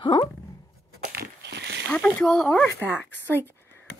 Huh? What happened to all the artifacts? Like,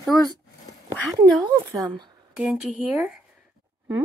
there was. What happened to all of them? Didn't you hear? Hmm?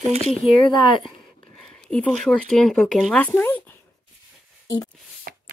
Didn't you hear that Evil Shore students broke in last night? E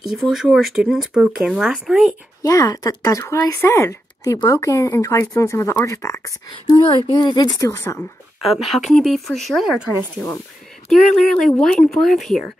Evil Shore students broke in last night? Yeah, that, that's what I said. They broke in and tried to steal some of the artifacts. You know, maybe they did steal some. Um, how can you be for sure they were trying to steal them? They were literally right in front of here.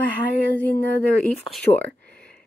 But how does he know they were Evil Shore?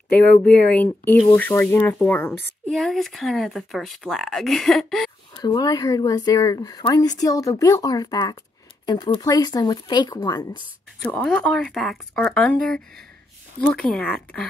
They were wearing Evil Shore uniforms. Yeah, that's kind of the first flag. so what I heard was they were trying to steal the real artifacts and replace them with fake ones. So all the artifacts are under looking at uh,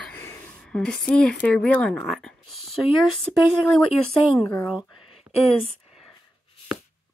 to see if they're real or not. So you're basically what you're saying, girl, is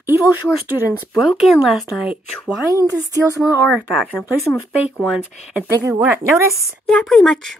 Evil Shore students broke in last night trying to steal some of the artifacts and place them with fake ones and thinking we wouldn't notice? Yeah, pretty much.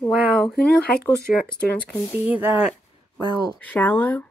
Wow, who knew high school stu students can be that, well, shallow?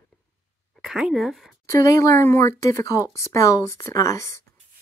Kind of. So they learn more difficult spells than us.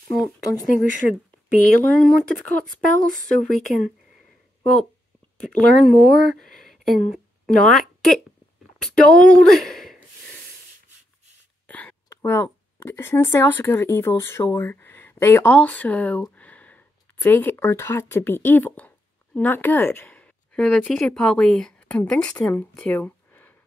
Well, don't you think we should be learning more difficult spells so we can, well, learn more and not get stoled? Well, since they also go to Evil's Shore, they also they are taught to be evil, not good. So the teacher probably convinced him to,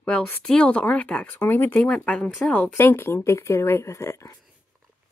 well, steal the artifacts, or maybe they went by themselves, thinking they could get away with it.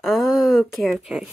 Okay, okay.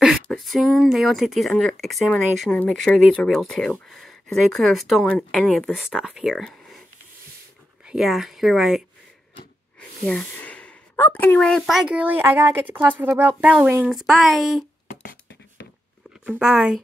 but soon they will take these under examination and make sure these are real too, because they could have stolen any of this stuff here. Yeah, you're right. Yeah. Oh, anyway, bye, girly. I gotta get to class for the bell wings. Bye. Bye.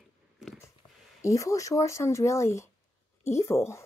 Evil sure sounds really evil.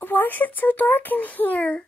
Why is it so dark in here?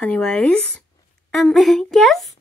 Anyways, um, yes?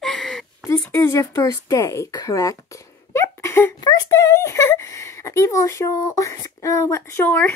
This is your first day, correct? Yep, first day of Evil Shore. Uh, what, shore.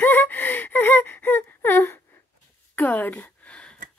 Good.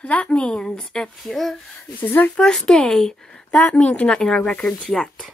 That means if you're, this is our first day, that means you're not in our records yet.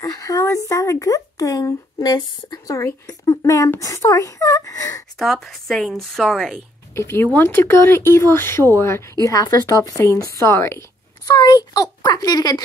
Uh, how is that a good thing, miss? I'm Sorry, ma'am, sorry. stop saying sorry. If you want to go to Evil Shore, you have to stop saying sorry. Sorry. Oh, crap, I did it again.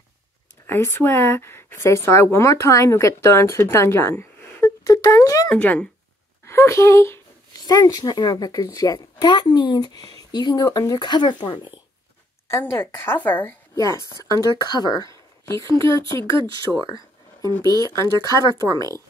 I swear, say sorry one more time, you'll get thrown into the dungeon. The, the dungeon? Dungeon. Okay. Since you're not in our records yet, that means you can go undercover for me. Undercover? Yes, undercover. You can go to Good Shore and be undercover for me.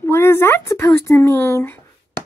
What is that supposed to mean?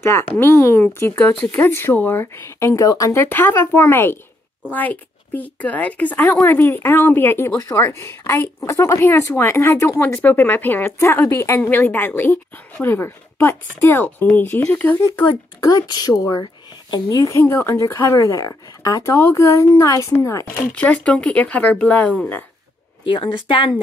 That means you go to Good Shore and go undercover for me. Like, be good? Because I don't want to be, I don't want to be an Evil short. I, that's what my parents want, and I don't want to disobey my parents. That would be end really badly. Whatever. But still, I need you to go to Good, Good Shore and you can go undercover there. Act all good and nice and nice. And just don't get your cover blown. Do you understand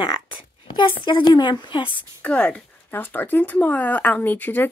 that? Yes, yes I do, ma'am. Yes. Good. Now starting tomorrow, I'll need you to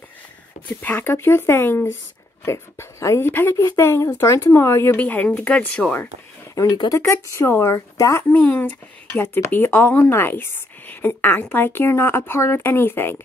to pack up your things. I need you to pack up your things, and starting tomorrow, you'll be heading to Good Shore. And when you go to Good Shore, that means you have to be all nice and act like you're not a part of anything.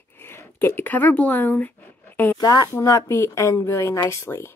Get your cover blown, and that will not be end really nicely.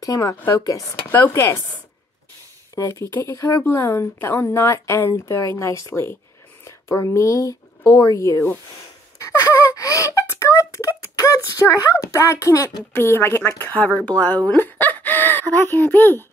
Camera, focus. Focus! And if you get your cover blown, that will not end very nicely. For me or you. it's good, it's good, sure. How bad can it be if I get my cover blown? How bad can it be?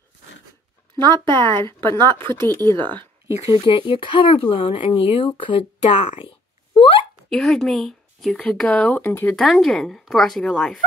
Not bad, but not pretty either. You could get your cover blown and you could die. What? You heard me. You could go into the dungeon for the rest of your life.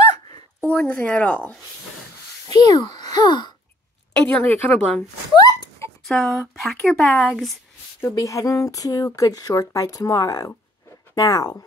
or nothing at all. Phew. Huh. If you don't get cover blown. What? So, pack your bags. You'll be heading to Good Shore by tomorrow. Now.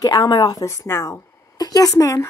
Get out of my office now. Yes, ma'am.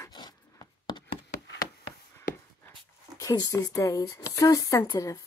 Kids these days, so sensitive.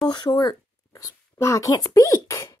So short. Wow, I can't speak.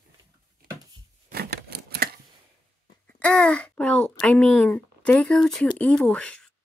Uh, well, I mean, they go to evil.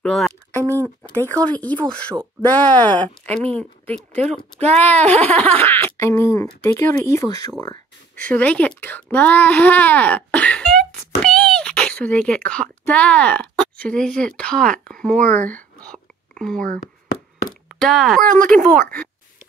I mean, they go to evil shore. I mean, they they don't. I mean, they go to evil shore. So they get ah, it's beak. So they get caught. Ah, so they get taught more, more. Duh. What I'm looking for.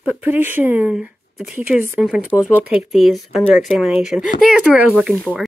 But pretty soon, the teachers and principals will take these under examination. There's the word I was looking for.